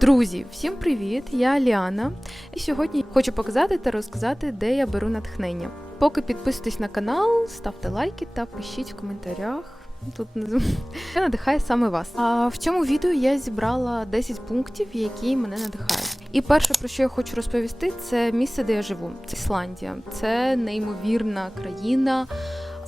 Друзі, всім привіт! Я Ліана. І сьогодні хочу показати та розказати, де я беру натхнення. Поки підписуйтесь на канал, ставте лайки та пишіть в коментарях. Тут. Що надихає саме вас. А в цьому відео я зібрала 10 пунктів, які мене надихають. І перше, про що я хочу розповісти, це місце, де я живу. Це Ісландія. Це неймовірна країна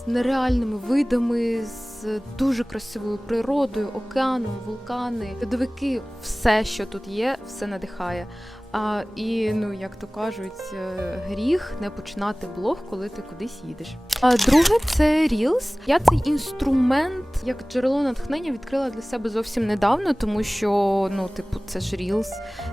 з нереальними видами, з дуже красивою природою, океаном, вулкани, льодовики, все, що тут є, все надихає. А, і ну, як то кажуть, е, гріх не починати блог, коли ти кудись їдеш. А друге, це Reels. Я цей інструмент як джерело натхнення відкрила для себе зовсім недавно, тому що ну, типу, це ж Reels,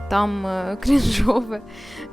там е, крінжове,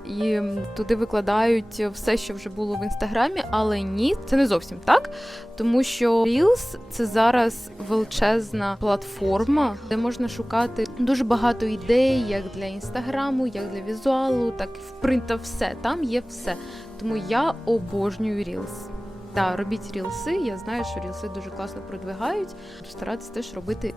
і туди викладають все, що вже було в інстаграмі, але ні, це не зовсім так. Тому що Reels – це зараз величезна платформа, де можна шукати дуже багато ідей, як для інстаграму, як для візуалу, так і в принта все. Там є все. Тому я обожнюю Reels. Так, робіть рілси. Я знаю, що рілси дуже класно продвигають. Старатися теж робити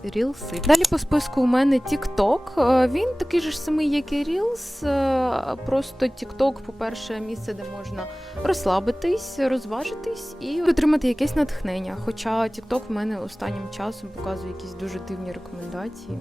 рілси. Далі по списку у мене TikTok. Е, Він такий же ж самий, як і Reels. е, Просто TikTok, по-перше, місце, де можна розслабитись, розважитись і отримати якесь натхнення. Хоча TikTok в мене останнім часом показує якісь дуже дивні рекомендації.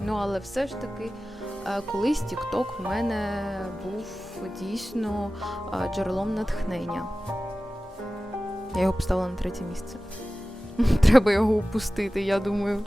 Ну але все ж таки. Е, Колись TikTok в мене був дійсно е, джерелом натхнення. Я його поставила на третє місце. Треба його упустити, я думаю.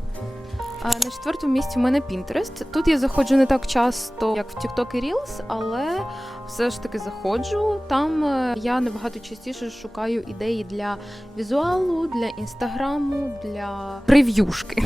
А на четвертому місці в мене Pinterest. Тут я заходжу не так часто, як в TikTok і Reels, але все ж таки заходжу. Там е, я набагато частіше шукаю ідеї для візуалу, для інстаграму, для прев'юшки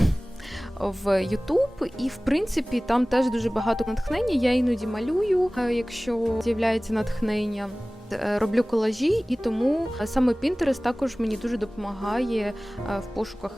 в YouTube. І в принципі там теж дуже багато натхнення. Я іноді малюю, е, якщо з'являється натхнення. Е, Роблю колажі, і тому е, саме Pinterest також мені дуже допомагає е, в пошуках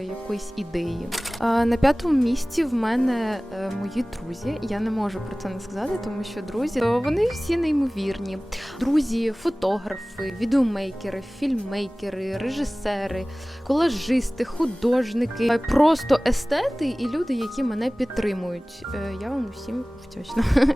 якоїсь ідеї. На п'ятому місці в мене мої друзі. Я не можу про це не сказати, тому що друзі вони всі неймовірні. Друзі, фотографи, відеомейкери, фільммейкери, режисери, колажисти, художники, просто естети і люди, які мене підтримують. Я вам усім вдячна.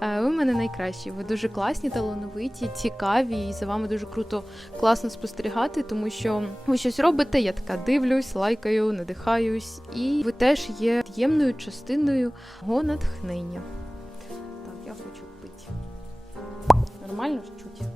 Ви в мене найкращі. Ви дуже класні, талановиті, цікаві, і за вами дуже круто, класно спостерігати, тому що ви щось робите. Я така дивлюсь, лайкаю, надихаюсь, і ви теж є від'ємною частиною мого натхнення. Так, я хочу пити. Нормально ж чуть.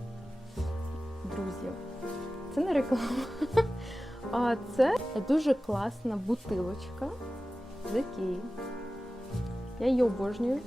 Друзі, це не реклама. А це дуже класна бутилочка з Ікеї. Я її обожнюю.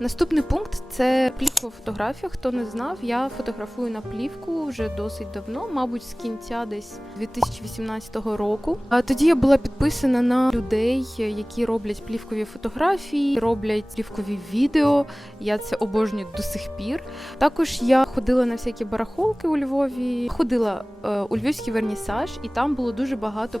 Наступний пункт це плівкова фотографія. Хто не знав, я фотографую на плівку вже досить давно, мабуть, з кінця десь 2018 року. А тоді я була підписана на людей, які роблять плівкові фотографії, роблять плівкові відео. Я це обожнюю до сих пір. Також я ходила на всякі барахолки у Львові, ходила е, у львівський вернісаж, і там було дуже багато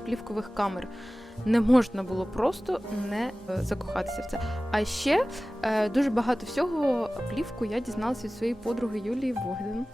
плівкових камер. Не можна було просто не е, закохатися в це. А ще е, дуже багато всього плівку я дізналася від своєї подруги Юлії Богдан.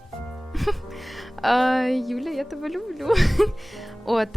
Юля, я тебе люблю. От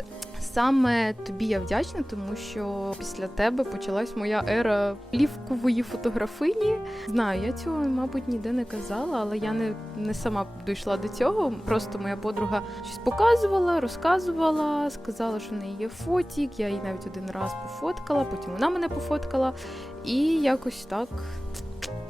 саме тобі я вдячна, тому що після тебе почалась моя ера плівкової фотографині. Знаю, я цього, мабуть, ніде не казала, але я не, не сама дійшла до цього. Просто моя подруга щось показувала, розказувала, сказала, що в неї є фотік. Я її навіть один раз пофоткала, потім вона мене пофоткала. І якось так.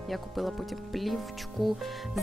Я купила потім плівочку,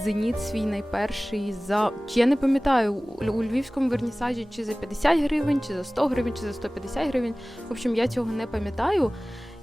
зеніт свій найперший за чи я не пам'ятаю у львівському вернісажі чи за 50 гривень, чи за 100 гривень, чи за 150 гривень. В общем, я цього не пам'ятаю.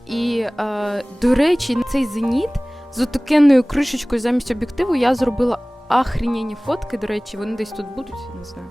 І е, до речі, цей зеніт з отакенною кришечкою замість об'єктиву я зробила ахрінєні фотки. До речі, вони десь тут будуть, не знаю.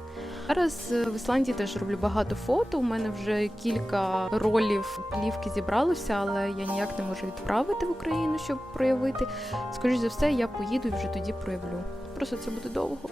Зараз е, в Ісландії теж роблю багато фото. У мене вже кілька ролів плівки зібралося, але я ніяк не можу відправити в Україну, щоб проявити. Скоріше за все, я поїду і вже тоді проявлю. Просто це буде довго.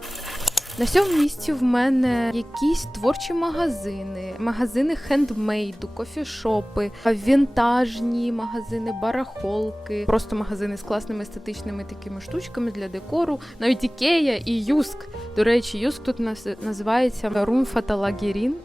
На сьому місці в мене якісь творчі магазини, магазини хендмейду, кофішопи, вінтажні магазини, барахолки, просто магазини з класними естетичними такими штучками для декору. Навіть Ікея і Юск. До речі, Юск тут нас називається Румфа та Лагерін.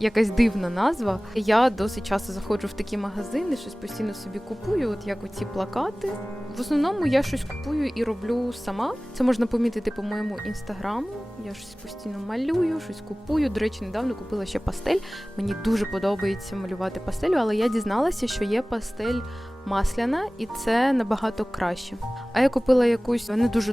Якась дивна назва. Я досить часто заходжу в такі магазини, щось постійно собі купую, от як оці плакати. В основному я щось купую і роблю сама. Це можна помітити по моєму інстаграму. Я щось постійно малюю, щось купую. До речі, недавно купила ще пастель. Мені дуже подобається малювати пастелю, але я дізналася, що є пастель масляна, і це набагато краще. А я купила якусь не дуже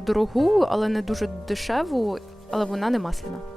дорогу, але не дуже дешеву, але вона не масляна.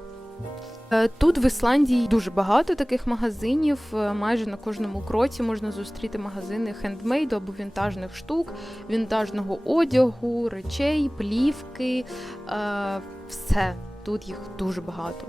Е, Тут в Ісландії дуже багато таких магазинів. е, Майже на кожному кроці можна зустріти магазини хендмейду або вінтажних штук, вінтажного одягу, речей, плівки. е, Все тут їх дуже багато.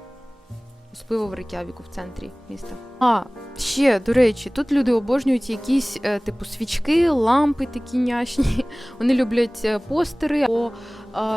Особливо в Рейкявіку, в центрі міста. А, ще, до речі, тут люди обожнюють якісь типу свічки, лампи такі няшні. Вони люблять постери або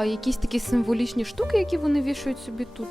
якісь такі символічні штуки, які вони вішають собі тут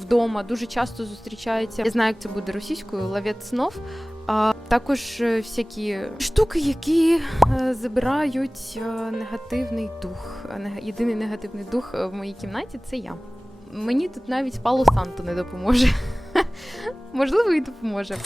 вдома. Дуже часто зустрічається. Я знаю, як це буде російською, лавець снов. А також е, всякі штуки, які е, забирають е, негативний дух. Єдиний негативний дух в моїй кімнаті це я. Мені тут навіть Пало Санто не допоможе. Можливо, і допоможе.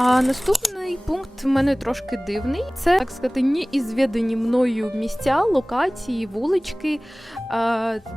А наступний пункт в мене трошки дивний. Це так сказати, ні неізвідані мною місця, локації, вулички,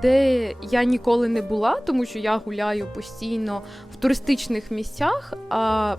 де я ніколи не була, тому що я гуляю постійно в туристичних місцях. А,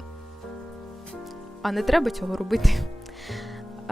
а не треба цього робити.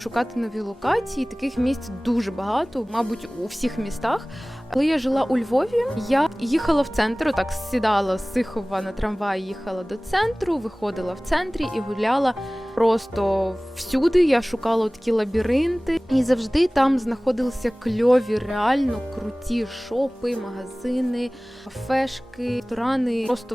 Шукати нові локації, таких місць дуже багато, мабуть, у всіх містах. Коли я жила у Львові, я їхала в центр, так сідала з Сихова на трамвай, їхала до центру, виходила в центрі і гуляла просто всюди. Я шукала такі лабіринти, і завжди там знаходилися кльові, реально круті шопи, магазини, кафешки, ресторани. Просто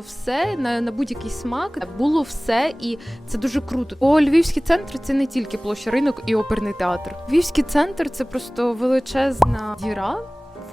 все на, на будь-який смак було все, і це дуже круто. О, львівський центр це не тільки площа ринок і оперний театр. Львівський центр це просто величезна діра.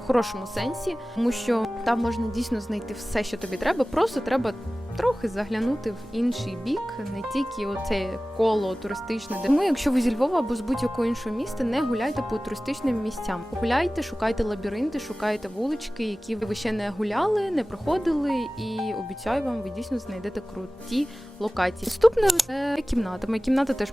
В хорошому сенсі, тому що там можна дійсно знайти все, що тобі треба. Просто треба трохи заглянути в інший бік, не тільки оце коло туристичне. Тому, якщо ви зі Львова або з будь-якого іншого міста, не гуляйте по туристичним місцям. Гуляйте, шукайте лабіринти, шукайте вулички, які ви ще не гуляли, не проходили, і обіцяю вам, ви дійсно знайдете круті локації. Наступне це кімната. Моя кімната теж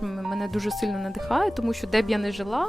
мене дуже сильно надихає, тому що де б я не жила.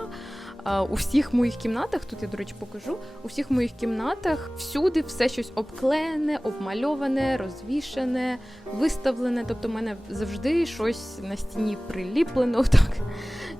У всіх моїх кімнатах, тут я, до речі, покажу, у всіх моїх кімнатах всюди все щось обклеєне, обмальоване, розвішане, виставлене. Тобто, в мене завжди щось на стіні приліплено, так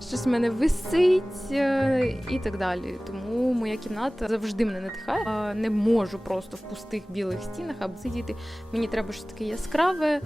щось в мене висить е, і так далі. Тому моя кімната завжди мене надихає. Не можу просто в пустих білих стінах або сидіти. Мені треба щось таке яскраве.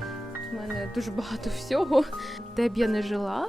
У мене дуже багато всього. Де б я не жила,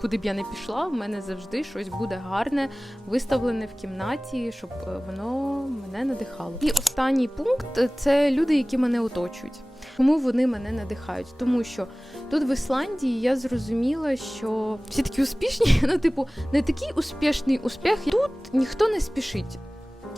куди б я не пішла, в мене завжди щось буде гарне, виставлене в кімнаті, щоб е, воно мене надихало. І останній пункт це люди, які мене оточують. Чому вони мене надихають? Тому що тут в Ісландії я зрозуміла, що всі такі успішні, ну, типу, не такий успішний успіх. Тут ніхто не спішить.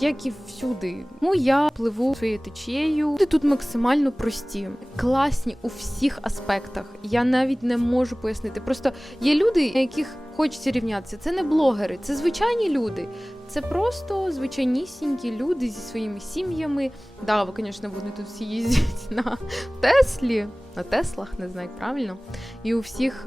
Як і всюди. Ну я пливу своєю течією. Люди тут максимально прості, класні у всіх аспектах. Я навіть не можу пояснити. Просто є люди, на яких хочеться рівнятися. Це не блогери, це звичайні люди. Це просто звичайнісінькі люди зі своїми сім'ями. Да, ви, звісно, вони тут всі їздять на Теслі, на Теслах, не знаю як правильно. І у всіх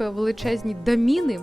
величезні даміни.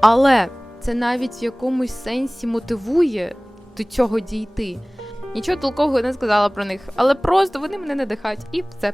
Але це навіть в якомусь сенсі мотивує до цього дійти. Нічого толкового не сказала про них, але просто вони мене надихають і все.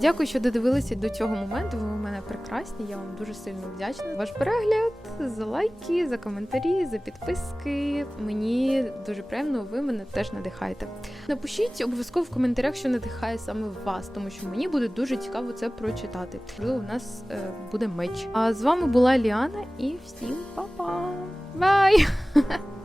Дякую, що додивилися до цього моменту. Ви у мене прекрасні. Я вам дуже сильно вдячна за ваш перегляд, за лайки, за коментарі, за підписки. Мені дуже приємно, ви мене теж надихаєте. Напишіть обов'язково в коментарях, що надихає саме вас, тому що мені буде дуже цікаво це прочитати. Можливо, у нас е, буде меч. А з вами була Ліана і всім па-па! Бай!